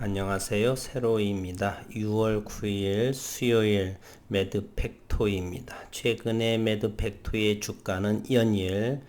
안녕하세요. 세로이입니다. 6월 9일 수요일 매드팩토입니다. 최근에 매드팩토의 주가는 연일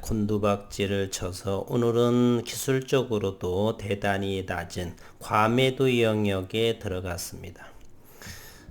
곤두박질을 쳐서 오늘은 기술적으로도 대단히 낮은 과매도 영역에 들어갔습니다.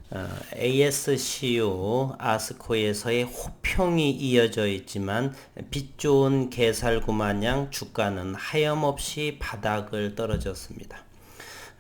어, ASCO 아스코에서의 호평이 이어져 있지만 빛 좋은 개살구 마냥 주가는 하염없이 바닥을 떨어졌습니다.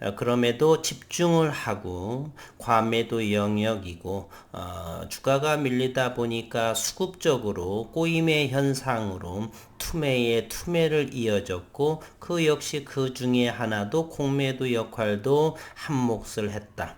어, 그럼에도 집중을 하고 과매도 영역이고 어, 주가가 밀리다 보니까 수급적으로 꼬임의 현상으로 투매의 투매를 이어졌고 그 역시 그 중에 하나도 공매도 역할도 한 몫을 했다.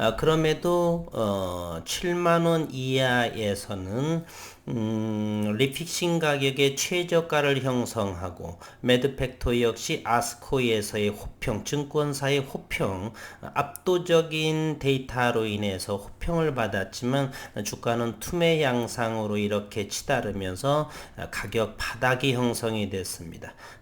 아, 그럼에도 어, 7만 원 이하에서는 음, 리픽싱 가격의 최저가를 형성하고 매드팩토 역시 아스코에서의 호평, 증권사의 호평, 압도적인 데이터로 인해서 호평을 받았지만 주가는 투매 양상으로 이렇게 치달으면서 가격 바닥이 형성이 됐습니다.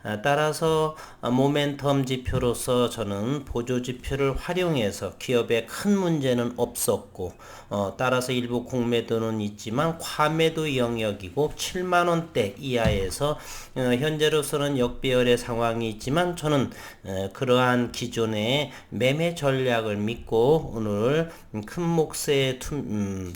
아, 따라서 모멘텀 지표로서 저는 보조 지표를 활용해서 기업의 큰 문제는 없었고 어, 따라서 일부 공매도는 있지만 과매도 영역이고 7만 원대 이하에서 어, 현재로서는 역배열의 상황이 있지만 저는 어, 그러한 기존의 매매 전략을 믿고 오늘 큰 몫의 투, 음,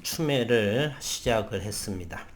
추매를 시작을 했습니다.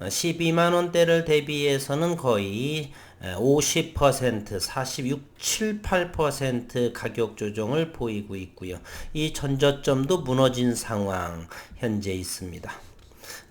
12만 원대를 대비해서는 거의 50% 46, 7, 8% 가격 조정을 보이고 있고요. 이 전저점도 무너진 상황 현재 있습니다.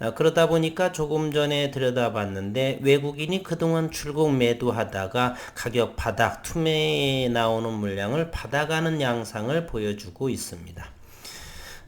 아, 그러다 보니까 조금 전에 들여다봤는데 외국인이 그동안 출국 매도하다가 가격 바닥 투매에 나오는 물량을 받아가는 양상을 보여주고 있습니다.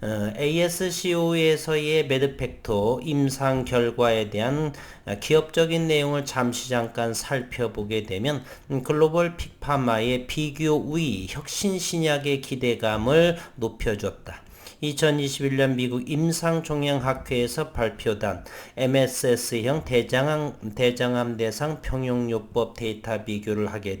어, ASCO에서의 매드팩토 임상 결과에 대한 기업적인 내용을 잠시 잠깐 살펴보게 되면 글로벌 픽파마의 비교 우위 혁신 신약의 기대감을 높여줬다. 2021년 미국 임상종양학회에서 발표된 MSS형 대장암, 대장암 대상 평용요법 데이터 비교를 하게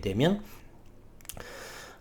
되면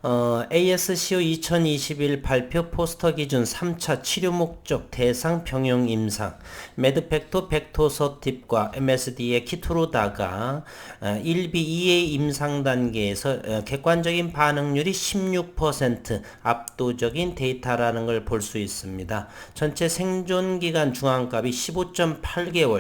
어, ASCO 2021 발표 포스터 기준 3차 치료 목적 대상 병용 임상 메드팩토 벡토서 팁과 MSD의 키트로다가 어, 1B 2A 임상 단계에서 어, 객관적인 반응률이 16% 압도적인 데이터라는 걸 볼 수 있습니다. 전체 생존 기간 중앙값이 15.8개월,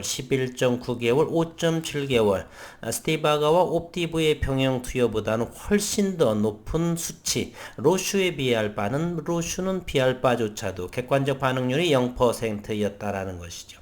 11.9개월, 5.7개월 어, 스티바가와 옵티브의 병용 투여보다는 훨씬 더 높은 수치 로슈에 비할 바는 로슈는 비할 바조차도 객관적 반응률이 0%였다라는 것이죠.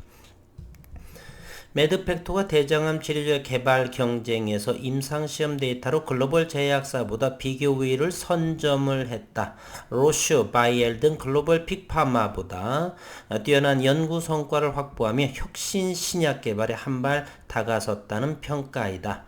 매드팩토가 대장암 치료제 개발 경쟁에서 임상시험 데이터로 글로벌 제약사보다 비교 우위를 선점을 했다. 로슈, 바이엘 등 글로벌 픽파마보다 뛰어난 연구 성과를 확보하며 혁신 신약 개발에 한 발 다가섰다는 평가이다.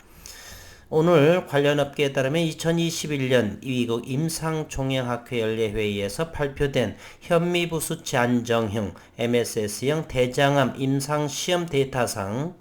오늘 관련 업계에 따르면 2021년 미국 임상종양학회 연례회의에서 발표된 현미부 수치 안정형 MSS형 대장암 임상시험 데이터상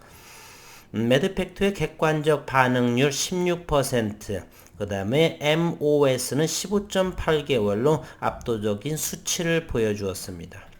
매드팩트의 객관적 반응률 16%, 그 다음에 MOS는 15.8개월로 압도적인 수치를 보여주었습니다.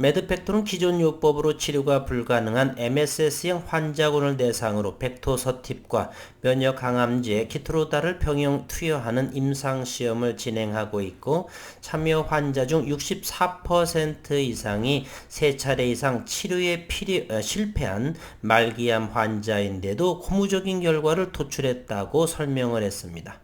매드팩토는 기존 요법으로 치료가 불가능한 MSS형 환자군을 대상으로 벡토서팁과 면역항암제 키트로다를 병용 투여하는 임상 시험을 진행하고 있고 참여 환자 중 64% 이상이 3차례 이상 치료에 필요, 어, 실패한 말기암 환자인데도 고무적인 결과를 도출했다고 설명을 했습니다.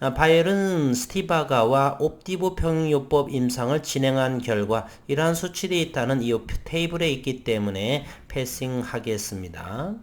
아, 바이엘은 스티바가와 옵티브 평요법 임상을 진행한 결과 이러한 수치 데이터는 이 테이블에 있기 때문에 패싱하겠습니다.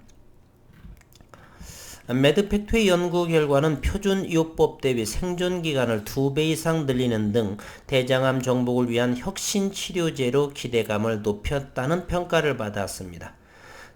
매드팩트의 연구 결과는 표준 이요법 대비 생존 기간을 2배 이상 늘리는 등 대장암 정복을 위한 혁신 치료제로 기대감을 높였다는 평가를 받았습니다.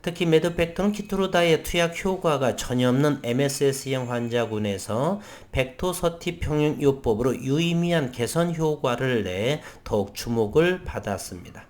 특히 매드팩토는 키트로다의 투약 효과가 전혀 없는 MSS형 환자군에서 벡토서티 평형 요법으로 유의미한 개선 효과를 내 더욱 주목을 받았습니다.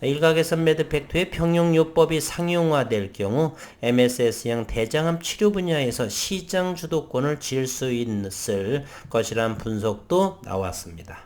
일각에선 매드팩토의 평용요법이 상용화될 경우 MSS형 대장암 치료 분야에서 시장 주도권을 질 수 있을 것이란 분석도 나왔습니다.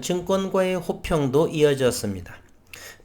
증권과의 호평도 이어졌습니다.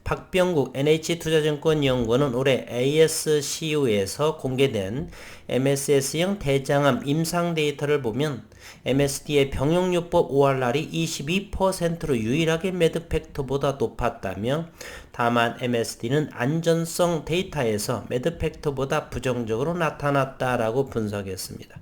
박병국 NH투자증권연구원은 올해 ASCU에서 공개된 MSS형 대장암 임상 데이터를 보면 MSD의 병용요법 ORR이 22%로 유일하게 매드팩터보다 높았다며 다만 MSD는 안전성 데이터에서 매드팩터보다 부정적으로 나타났다라고 분석했습니다.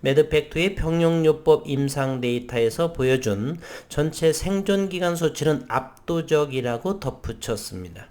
매드팩트의 평용요법 임상 데이터에서 보여준 전체 생존 기간 수치는 압도적이라고 덧붙였습니다.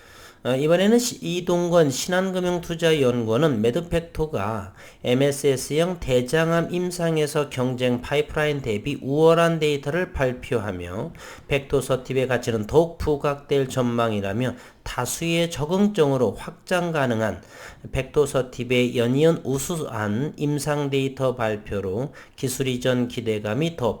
어, 이번에는 이동건 신한금융투자연구원은 매드팩토가 MSS형 대장암 임상에서 경쟁 파이프라인 대비 우월한 데이터를 발표하며 팩토서팁의 가치는 더욱 부각될 전망이라며 다수의 적응증으로 확장 가능한 팩토서팁의 연이은 우수한 임상 데이터 발표로 기술 이전 기대감이 더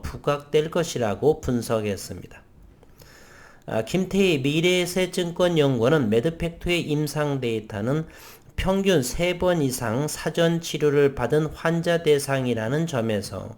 부각될 것이라고 분석했습니다. 아, 김태희 미래세증권연구원은 매드팩토의 임상 데이터는 평균 3번 이상 사전 치료를 받은 환자 대상이라는 점에서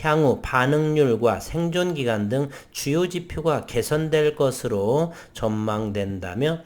향후 반응률과 생존 기간 등 주요 지표가 개선될 것으로 전망된다며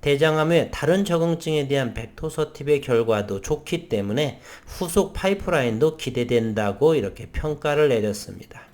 대장암의 다른 적응증에 대한 벡토서팁의 결과도 좋기 때문에 후속 파이프라인도 기대된다고 이렇게 평가를 내렸습니다.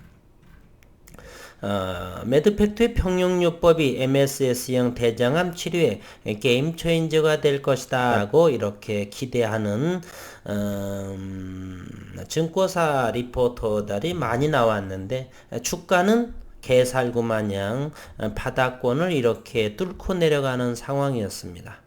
어, 매드팩트의 평용요법이 MSS형 대장암 치료에 게임 체인저가 될 것이다 라고 이렇게 기대하는 음, 증권사 리포터들이 많이 나왔는데 주가는 개살구 마냥 바닥권을 이렇게 뚫고 내려가는 상황이었습니다.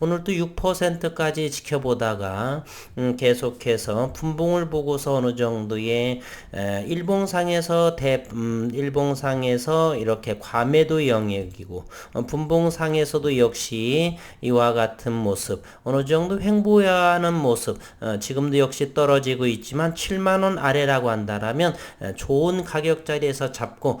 오늘도 6%까지 지켜보다가 음, 계속해서 분봉을 보고서 어느 정도의 에, 일봉상에서 대 음, 일봉상에서 이렇게 과매도 영역이고 어, 분봉상에서도 역시 이와 같은 모습 어느 정도 횡보하는 모습 어, 지금도 역시 떨어지고 있지만 7만 원 아래라고 한다라면 에, 좋은 가격 자리에서 잡고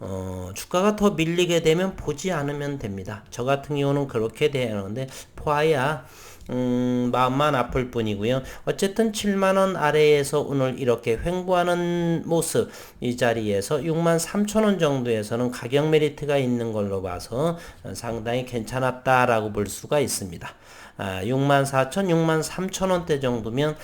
어, 주가가 더 밀리게 되면 보지 않으면 됩니다. 저 같은 경우는 그렇게 되는데 포아야 음, 마음만 아플 뿐이고요. 어쨌든 7만 원 아래에서 오늘 이렇게 횡보하는 모습 이 자리에서 6만 3천 원 정도에서는 가격 메리트가 있는 걸로 봐서 상당히 괜찮았다라고 볼 수가 있습니다. 아, 6만 4천, 6만 3천 원대 정도면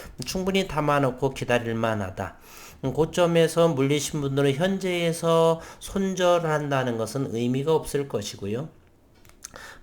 충분히 담아놓고 기다릴 만 하다. 음, 고점에서 물리신 분들은 현재에서 손절한다는 것은 의미가 없을 것이고요.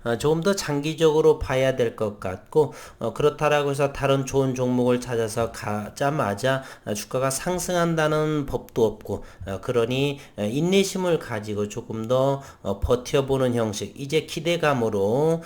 어, 조금 더 장기적으로 봐야 될 것 같고 어, 그렇다라고 해서 다른 좋은 종목을 찾아서 가자마자 주가가 상승한다는 법도 없고 어, 그러니 인내심을 가지고 조금 더 버텨보는 형식 이제 기대감으로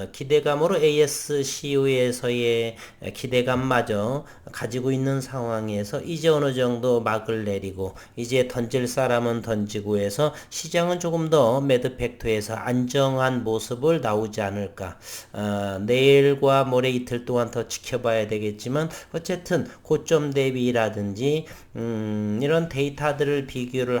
기대감으로 ASCO에서의 기대감마저 가지고 있는 상황에서 이제 어느 정도 막을 내리고 이제 던질 사람은 던지고 해서 시장은 조금 더 매드 팩토에서 안정한 모습을 나오지 않을까. 어, 내일과 모레 이틀 동안 더 지켜봐야 되겠지만 어쨌든 고점 대비라든지 음, 이런 데이터들을 비교를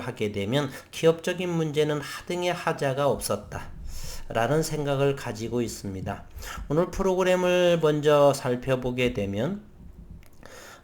하게 되면 기업적인 문제는 하등의 하자가 없었다. 라는 생각을 가지고 있습니다. 오늘 프로그램을 먼저 살펴보게 되면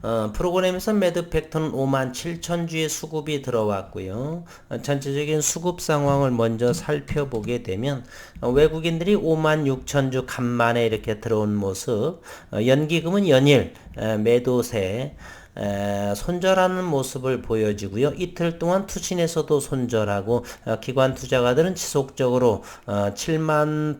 어, 프로그램에서 매드 팩터는 5만 7천 주의 수급이 들어왔고요. 어, 전체적인 수급 상황을 먼저 살펴보게 되면 어, 외국인들이 5만 6천 주 간만에 이렇게 들어온 모습, 어, 연기금은 연일 매도세 에, 손절하는 모습을 보여지고요. 이틀 동안 투신에서도 손절하고 어, 기관 투자가들은 지속적으로 어, 7만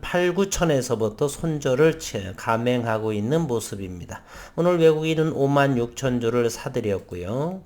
8, 9천에서부터 손절을 감행하고 있는 모습입니다. 오늘 외국인은 5만 6천 주를 사들였고요.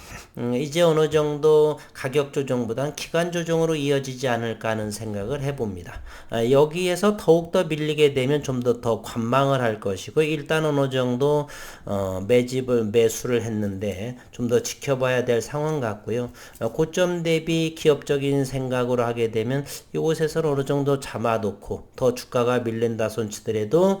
음, 이제 어느 정도 가격 조정보단 기간 조정으로 이어지지 않을까 하는 생각을 해봅니다. 아, 여기에서 더욱더 밀리게 되면 좀 더 더 관망을 할 것이고 일단 어느 정도 어, 매집을 매수를 했는데 좀 더 지켜봐야 될 상황 같고요. 어, 고점 대비 기업적인 생각으로 하게 되면 이곳에서 어느 정도 잡아놓고 더 주가가 밀린다 손치더라도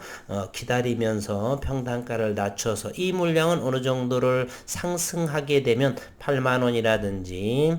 어, 기다리면서 평단가를 낮춰서 이 물량은 어느 정도를 상승하게 되면 8만 원이라든지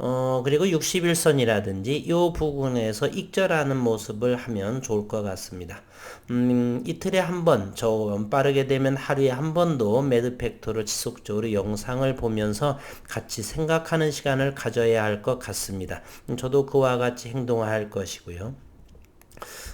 어, 그리고 61선이라든지 이 부분에서 익절하는 모습을 하면 좋을 것 같습니다. 음, 이틀에 한 번, 저 빠르게 되면 하루에 한 번도 매드팩토를 지속적으로 영상을 보면서 같이 생각하는 시간을 가져야 할 것 같습니다. 음, 저도 그와 같이 행동할 것이고요.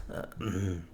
어, 음.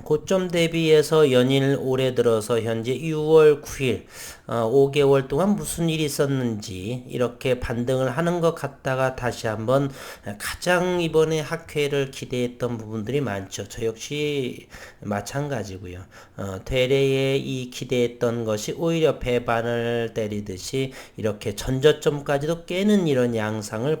고점 대비해서 연일 올해 들어서 현재 6월 9일 어, 5개월 동안 무슨 일이 있었는지 이렇게 반등을 하는 것 같다가 다시 한번 가장 이번에 학회를 기대했던 부분들이 많죠. 저 역시 마찬가지고요. 어, 되레에 이 기대했던 것이 오히려 배반을 때리듯이 이렇게 전저점까지도 깨는 이런 양상을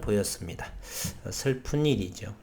보였습니다. 어, 슬픈 일이죠.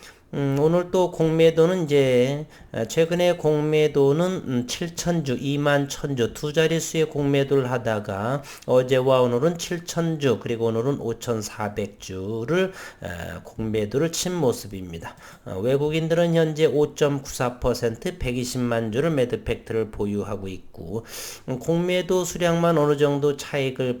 음, 오늘 또 공매도는 이제 어, 최근에 공매도는 음, 7천주, 2만 천주 두 자릿수의 공매도를 하다가 어제와 오늘은 7천주 그리고 오늘은 5,400주를 어, 공매도를 친 모습입니다. 어, 외국인들은 현재 5.94% 120만 주를 매드팩트를 보유하고 있고 음, 공매도 수량만 어느 정도 차익을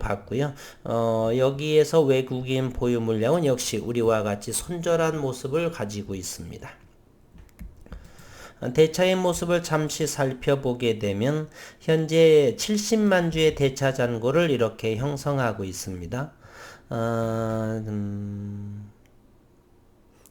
받고요. 어, 여기에서 외국인 보유 물량은 역시 우리와 같이 손절한 모습을 가지고 있습니다. 있습니다. 대차의 모습을 잠시 살펴보게 되면 현재 70만 주의 대차 잔고를 이렇게 형성하고 있습니다. 어, 음,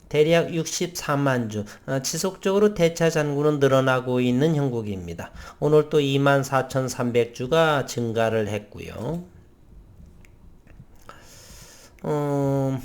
대략 64만 주 어, 지속적으로 대차 잔고는 늘어나고 있는 형국입니다. 오늘 또 24,300주가 증가를 했고요. 어, 어,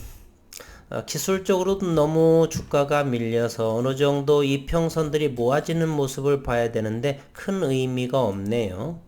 기술적으로도 너무 주가가 밀려서 어느 정도 이평선들이 모아지는 모습을 봐야 되는데 큰 의미가 없네요.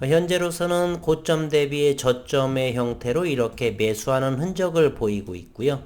어, 현재로서는 고점 대비 저점의 형태로 이렇게 매수하는 흔적을 보이고 있고요.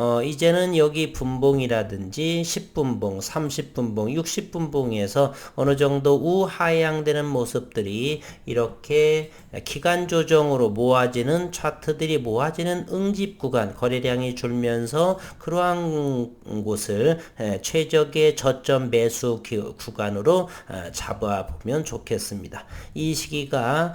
어, 이제는 여기 분봉이라든지 10분봉, 30분봉, 60분봉에서 어느 정도 우하향되는 모습들이 이렇게 기간 조정으로 모아지는 차트들이 모아지는 응집 구간, 거래량이 줄면서 그러한 곳을 최적의 저점 매수 구간으로 어, 잡아보면 좋겠습니다. 이 시기 가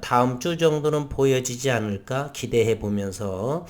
다음 주 정도는 보여지지 않을까 기대해 보면서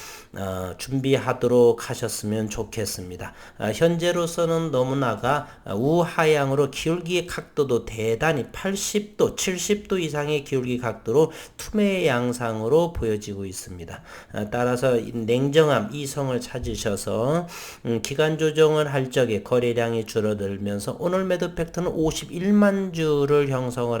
어, 준비하도록 하셨으면 좋겠습니다. 어, 현재로서는 너무나가 우하향으로 기울기 각도도 대단히 80도, 70도 이상의 기울기 각도로 투매 양상으로 보여지고 있습니다. 어, 따라서 냉정함, 이성을 찾으셔서 음, 기간 조정을 할 적에 거래량이 줄어들면서 오늘 매도 팩터는 51만 주를 형성을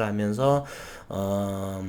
하면서 어,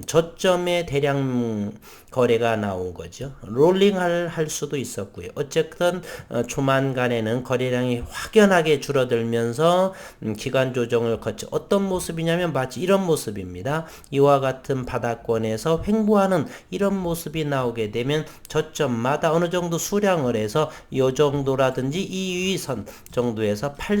저점의 대량 거래가 나온 거죠. 롤링할 할 수도 있었고요. 어쨌든 어, 조만간에는 거래량이 확연하게 줄어들면서 음, 기간 조정을 거쳐 어떤 모습이냐면 마치 이런 모습입니다. 이와 같은 바닥권에서 횡보하는 이런 모습이 나오게 되면 저점마다 어느 정도 수량을 해서 이 정도라든지 이 위선 정도에서 팔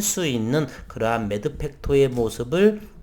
수 있는 그러한 매드팩토의 모습을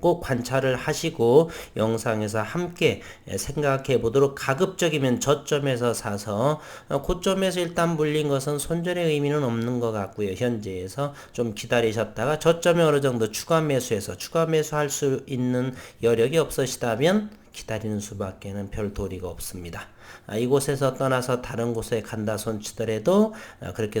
꼭 관찰을 하시고 영상에서 함께 생각해 보도록 가급적이면 저점에서 사서 어, 고점에서 일단 물린 것은 손절의 의미는 없는 것 같고요. 현재에서 좀 기다리셨다가 저점에 어느 정도 추가 매수해서 추가 매수할 수 있는 여력이 없으시다면 기다리는 수밖에는 별 도리가 없습니다. 아, 이곳에서 떠나서 다른 곳에 간다 손치더라도 아, 그렇게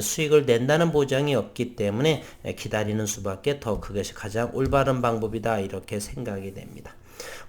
수익을 낸다는 보장이 없기 때문에 기다리는 수밖에 더 그것이 가장 올바른 방법이다 이렇게 생각이 됩니다.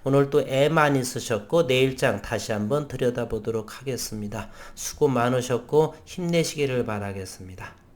오늘 또애 많이 쓰셨고 내일장 다시 한번 들여다보도록 하겠습니다. 수고 많으셨고 힘내시기를 바라겠습니다.